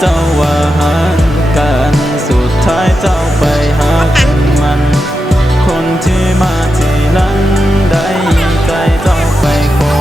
เจ้าว่าหักกันสุดท้ายเจ้าไปหาคนมัน คนที่มาที่นั่งได้ใจเจ้าไปขอ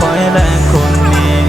คอยแลกคนนี้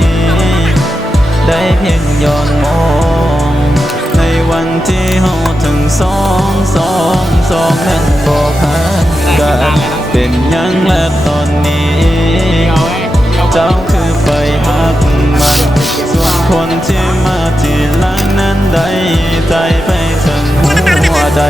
ได้เพียงย้อนมอง ในวันที่เฮาถึงสองสองสองนั้นบอกหักกันเป็นยังและต่อ คนที่มาทีหลังนั้นได้ใจไปถึงหัวใจ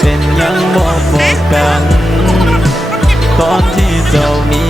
เป็นยังบอกบอกกัน ตอนที่เจ้ามี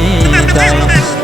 ใจ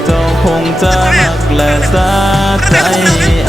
เจ้าคงจะรักและสาใจ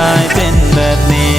อายเป็นแบบนี้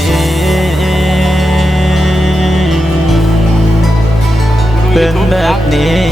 เป็นแบบนี้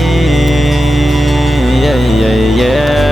เย้เ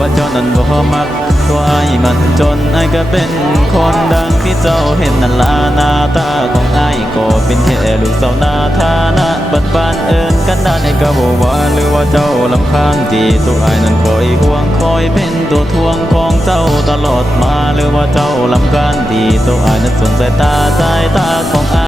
ว่าเจ้านั้นบ่มักตัวไอ้มันจนไอ้ก็เป็นคนดังที่เจ้าเห็นนั่นลาหน้าตาของไอ้ก็เป็นแค่ลูกสาวนาฐานะบันบานเอินกันได้ไอ้ก็บอกว่าหรือว่าเจ้าลำคาญที่ตัวไอ้นั้นคอยห่วงคอยเป็นตัวทวงของเจ้าตลอดมาหรือว่าเจ้าลำคาญที่ตัวไอ้นั้นสนสายตาสายตาของอ้